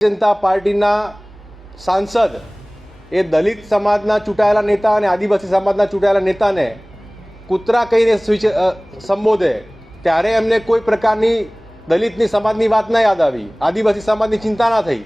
જનતા પાર્ટીના સાંસદ એ દલિત સમાજના ચૂંટાયેલા નેતા અને આદિવાસી સમાજના ચૂંટાયેલા નેતાને કૂતરા કહીને સંબોધે, ત્યારે એમને કોઈ પ્રકારની દલિતની સમાજની વાત ના યાદ આવી. આદિવાસી સમાજની ચિંતા ના થઈ.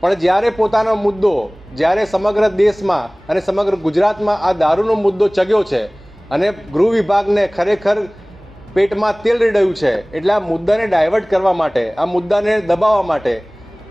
પણ જ્યારે પોતાનો મુદ્દો, જ્યારે સમગ્ર દેશમાં અને સમગ્ર ગુજરાતમાં આ દારૂનો મુદ્દો ચગ્યો છે અને ગૃહ વિભાગને ખરેખર પેટમાં તેલ રેડાયું છે, એટલે આ મુદ્દાને ડાયવર્ટ કરવા માટે, આ મુદ્દાને દબાવવા માટે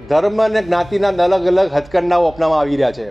ધર્મ અને જ્ઞાતિના અલગ અલગ હથકંડાઓ અપનાવવામાં આવી રહ્યા છે.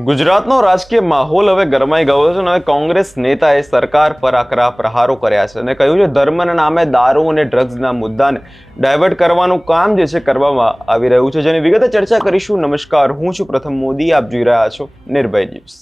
ગુજરાતનો રાજકીય માહોલ હવે ગરમાઈ ગયો છે અને હવે કોંગ્રેસ નેતાએ સરકાર પર આકરા પ્રહારો કર્યા છે અને કહ્યું છે ધર્મના નામે દારૂ અને ડ્રગ્સના મુદ્દાને ડાયવર્ટ કરવાનું કામ જે છે કરવામાં આવી રહ્યું છે. જેની વિગતે ચર્ચા કરીશું. નમસ્કાર, હું છું પ્રથમ મોદી. આપ જોઈ રહ્યા છો નિર્ભય ન્યૂઝ.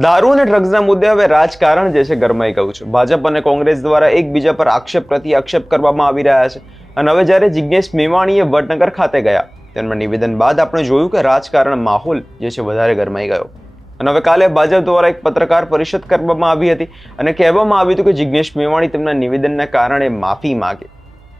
દારૂ અને ડ્રગ્સના મુદ્દે હવે રાજકારણ જે છે ગરમાઈ ગયું છે. ભાજપ અને કોંગ્રેસ દ્વારા એકબીજા પર આક્ષેપ પ્રતિ આક્ષેપ કરવામાં આવી રહ્યા છે. અને હવે જ્યારે જિજ્ઞેશ મેવાણીએ વડનગર ખાતે ગયા, તેમના નિવેદન બાદ આપણે જોયું કે રાજકારણ માહોલ જે છે વધારે ગરમાઈ ગયો. અને હવે કાલે ભાજપ દ્વારા એક પત્રકાર પરિષદ કરવામાં આવી હતી અને કહેવામાં આવ્યું હતું કે જિજ્ઞેશ મેવાણી તેમના નિવેદનના કારણે માફી માંગે.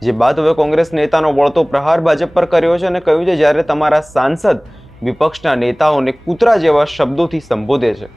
જે બાદ હવે કોંગ્રેસ નેતાનો વળતો પ્રહાર ભાજપ પર કર્યો છે અને કહ્યું છે, જ્યારે તમારા સાંસદ વિપક્ષના નેતાઓને કૂતરા જેવા શબ્દોથી સંબોધે છે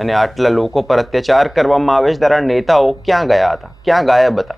અને આટલા લોકો પર અત્યાચાર કરવામાં આવે છે, ત્યારે નેતાઓ ક્યાં ગયા હતા? ક્યાં ગાયબ હતા?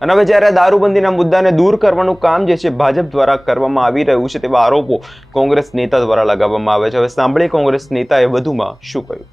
અને હવે જ્યારે દારૂબંધીના મુદ્દાને દૂર કરવાનું કામ જે છે, ભાજપ દ્વારા કરવામાં આવી રહ્યું છે, તેવા આરોપો કોંગ્રેસ નેતા દ્વારા લગાવવામાં આવે છે. હવે સાંભળીએ કોંગ્રેસ નેતાએ વધુમાં શું કહ્યું?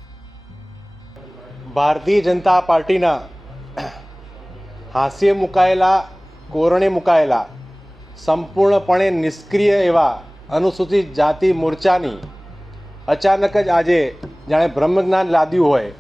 ભારતીય જનતા પાર્ટીના હાસ્ય મુકાયેલા, કોરણે મુકાયેલા, સંપૂર્ણપણે નિષ્ક્રિય એવા અનુસૂચિત જાતિ મોરચાની અચાનક જ આજે જાણે બ્રહ્મજ્ઞાન લાદ્યું હોય,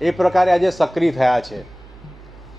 એ પ્રકારે આજે સક્રિય થયા છે.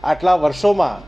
આટલા વર્ષોમાં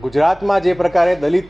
ગુજરાતમાં જે પ્રકારે દલિત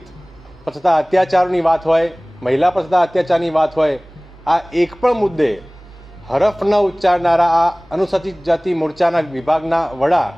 પર થતા અત્યાચારોની વાત હોય, મહિલા પર થતા અત્યાચારની વાત હોય, આ એક પણ મુદ્દે હરફ ન ઉચ્ચારનારા આ અનુસૂચિત જાતિ મોરચાના વિભાગના વડા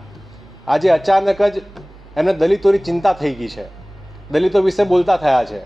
આજે અચાનક જ એમને દલિતોની ચિંતા થઈ ગઈ છે. દલિતો વિશે બોલતા થયા છે.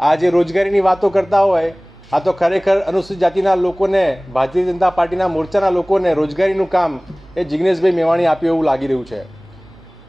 આ જે રોજગારીની વાતો કરતા હોય આ તો ખરેખર અનુસૂચિત જાતિના લોકોને, ભારતીય જનતા પાર્ટીના મોરચાના લોકોને રોજગારીનું કામ એ જિગ્નેશભાઈ મેવાણી આપ્યું એવું લાગી રહ્યું છે.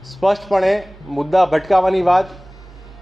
સ્પષ્ટપણે મુદ્દા ભટકાવવાની વાત,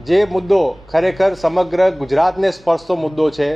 જે મુદ્દો ખરેખર સમગ્ર ગુજરાતને સ્પર્શતો મુદ્દો છે,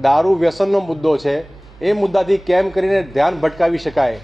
દારૂ વ્યસનનો મુદ્દો છે, એ મુદ્દાથી કેમ કરીને ધ્યાન ભટકાવી શકાય,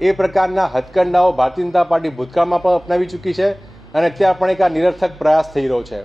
એ પ્રકારના હથકંડાઓ ભારતીય જનતા પાર્ટી ભૂતકાળમાં પણ અપનાવી ચૂકી છે અને અત્યારે પણ એક આ નિરર્થક પ્રયાસ થઈ રહ્યો છે.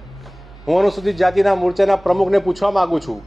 હું અનુસૂચિત જાતિના મોરચાના પ્રમુખને પૂછવા માગું છું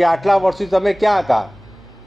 કે આટલા વર્ષથી તમે ક્યાં હતા?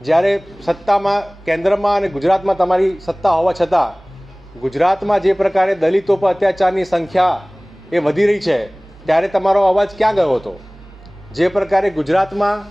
જ્યારે સત્તામાં, કેન્દ્રમાં અને ગુજરાતમાં તમારી સત્તા હોવા છતાં, ગુજરાતમાં જે પ્રકારે દલિતો પર અત્યાચારની સંખ્યા એ વધી રહી છે, ત્યારે તમારો અવાજ ક્યાં ગયો હતો? જે પ્રકારે ગુજરાતમાં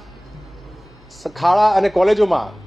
શાળા અને કોલેજોમાં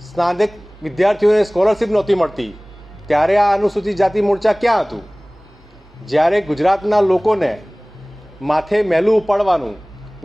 સ્નાતક વિદ્યાર્થીઓને સ્કોલરશિપ નહોતી મળતી, ત્યારે આ અનુસૂચિત જાતિ મોરચા ક્યાં હતું? જ્યારે ગુજરાતના લોકોને માથે મેલું ઉપાડવાનું,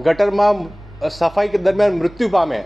ગટરમાં સફાઈ દરમિયાન મૃત્યુ પામે.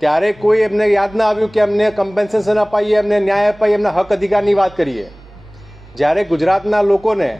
ત્યારે કોઈ એમને યાદ ના આવ્યું કે એમને કમ્પેન્સેશન અપાઈએ, એમને ન્યાય અપાઈએ, એમના હક અધિકારની વાત કરીએ. જ્યારે ગુજરાતના લોકોને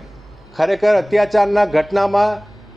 ખરેખર અત્યાચારના ઘટનામાં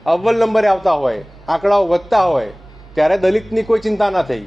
અવ્વલ નંબરે આવતા હોય, આંકડાઓ વધતા હોય, ત્યારે દલિતની કોઈ ચિંતા ના થઈ.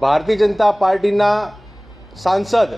ભારતીય જનતા પાર્ટીના સાંસદ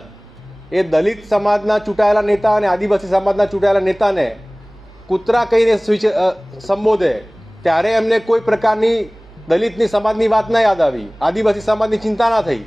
એ દલિત સમાજના ચૂંટાયેલા નેતા અને આદિવાસી સમાજના ચૂંટાયેલા નેતાને કૂતરા કહીને સંબોધે, ત્યારે એમને કોઈ પ્રકારની દલિતની સમાજની વાત ના યાદ આવી. આદિવાસી સમાજની ચિંતા ના થઈ.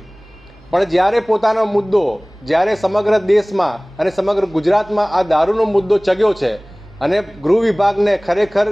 પણ જ્યારે પોતાનો મુદ્દો, જ્યારે સમગ્ર દેશમાં અને સમગ્ર ગુજરાતમાં આ દારૂનો મુદ્દો ચગ્યો છે અને ગૃહ વિભાગને ખરેખર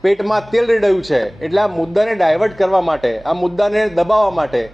પેટમાં તેલ રેડાયું છે, એટલે આ મુદ્દાને ડાયવર્ટ કરવા માટે, આ મુદ્દાને દબાવવા માટે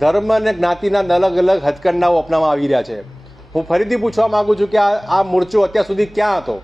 ધર્મ અને જ્ઞાતિના અલગ અલગ હથકંડાઓ અપનાવવામાં આવી રહ્યા છે. હું ફરીથી પૂછવા માગું છું કે આ આ મોરચો અત્યાર સુધી ક્યાં હતો?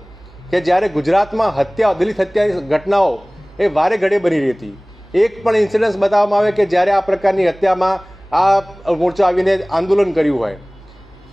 કે જ્યારે ગુજરાતમાં હત્યા, દલિત હત્યાની ઘટનાઓ એ વારે ઘડે બની રહી હતી. એક પણ ઇન્સિડન્સ બતાવવામાં આવે કે જ્યારે આ પ્રકારની હત્યામાં આ મોરચો આવીને આંદોલન કર્યું હોય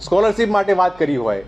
સ્કોલરશિપ માટે વાત કરી હોય,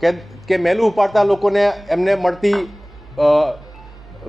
કે કે મેલું ઉપાડતા લોકોને એમને મળતી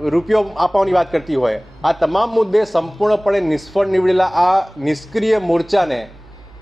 રૂપિયો આપવાની વાત કરતી હોય, આ તમામ મુદ્દે સંપૂર્ણપણે નિષ્ફળ નીવડેલા આ નિષ્ક્રિય મોરચાને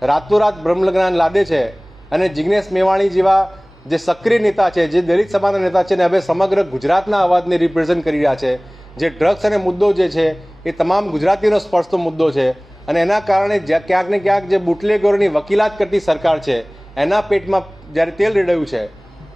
રાતોરાત બ્રહ્મજ્ઞાન લાદે છે અને જિજ્ઞેશ મેવાણી જેવા જે સક્રિય નેતા છે, જે દલિત સમાજના નેતા છે ને હવે સમગ્ર ગુજરાતના અવાજને રિપ્રેઝન્ટ કરી રહ્યા છે જે ડ્રગ્સ અને મુદ્દો જે છે, એ તમામ ગુજરાતીનો સ્પર્શતો મુદ્દો છે. અને એના કારણે ક્યાંક ને ક્યાંક જે બુટલેગરોની વકીલાત કરતી સરકાર છે, એના પેટમાં જ્યારે તેલ રેડાયું છે,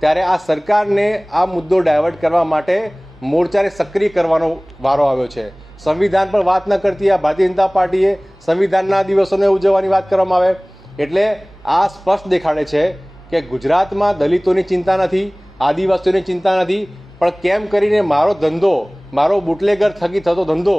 ત્યારે આ સરકારને આ મુદ્દો ડાયવર્ટ કરવા માટે મોરચાને સક્રિય કરવાનો વારો આવ્યો છે. સંવિધાન પર વાત ન કરતી આ ભારતીય જનતા પાર્ટીએ સંવિધાનના દિવસોને ઉજવવાની વાત કરવામાં આવે. એટલે આ સ્પષ્ટ દેખાડે છે કે ગુજરાતમાં દલિતોની ચિંતા નથી, આદિવાસીઓની ચિંતા નથી પણ કેમ કરીને મારો ધંધો, મારો બુટલેગર થકી થતો ધંધો,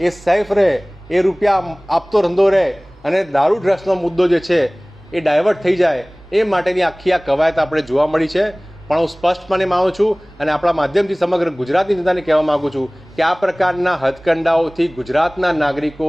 એ સેફ રહે, એ રૂપિયા આપતો ધંધો રહે અને દારૂ ડ્રગ્સનો મુદ્દો જે છે, એ ડાયવર્ટ થઈ જાય, એ માટેની આખી આ કવાયત આપણે જોવા મળી છે. પણ હું સ્પષ્ટપણે માનું છું અને આપણા માધ્યમથી સમગ્ર ગુજરાતની જનતાને કહેવા માગું છું કે આ પ્રકારના હથકંડાઓથી ગુજરાતના નાગરિકો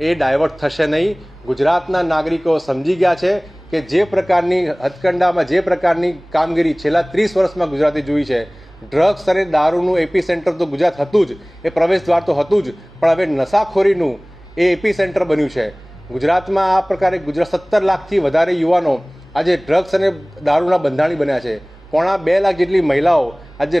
એ ડાયવર્ટ થશે નહીં. ગુજરાતના નાગરિકો સમજી ગયા છે કે જે પ્રકારની હથકંડામાં જે પ્રકારની કામગીરી છેલ્લા ત્રીસ વર્ષમાં ગુજરાતે જોઈ છે ડ્રગ્સ અને દારૂનું એપી સેન્ટર તો ગુજરાત હતું જ. એ પ્રવેશ દ્વાર તો હતું જ. પણ હવે નશાખોરીનું એ એપી સેન્ટર બન્યું છે. ગુજરાતમાં આ પ્રકારે ગુજરાત સત્તર લાખથી વધારે યુવાનો આજે ડ્રગ્સ અને દારૂના બંધાણી બન્યા છે. પોણા બે લાખ જેટલી મહિલાઓ આજે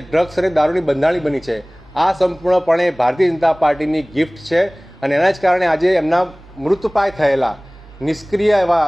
ડ્રગ્સ અને દારૂની બંધાણી બની છે. આ સંપૂર્ણપણે ભારતીય જનતા પાર્ટીની ગિફ્ટ છે અને એના જ કારણે આજે એમના મૃતપાય થયેલા નિષ્ક્રિય એવા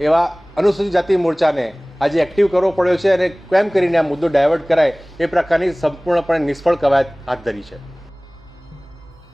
એવા અનુસૂચિત જાતિ મોરચાને આજે એક્ટિવ કરવો પડ્યો છે અને કેમ કરીને આ મુદ્દો ડાયવર્ટ કરાય એ પ્રકારની સંપૂર્ણપણે નિષ્ફળ કવાયત હાથ ધરી છે.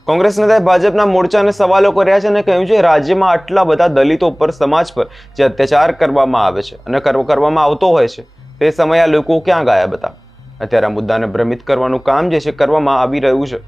કોંગ્રેસ નેતાએ ભાજપના મોરચાને સવાલો કર્યા છે અને કહ્યું છે, રાજ્યમાં આટલા બધા દલિતો ઉપર સમાજ પર જે અત્યાચાર કરવામાં આવે છે અને કરવો કરવામાં આવતો હોય છે, તે સમયે આ લોકો ક્યાં ગયા હતા? અત્યારે આ મુદ્દાને ભ્રમિત કરવાનું કામ જે છે, કરવામાં આવી રહ્યું છે,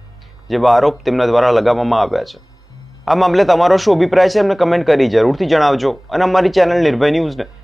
જેવા આરોપ તેમના દ્વારા લગાવવામાં આવ્યા છે. આ મામલે તમારો શું અભિપ્રાય છે એમને કમેન્ટ કરી જરૂરથી જણાવજો અને અમારી ચેનલ નિર્ભય ન્યૂઝને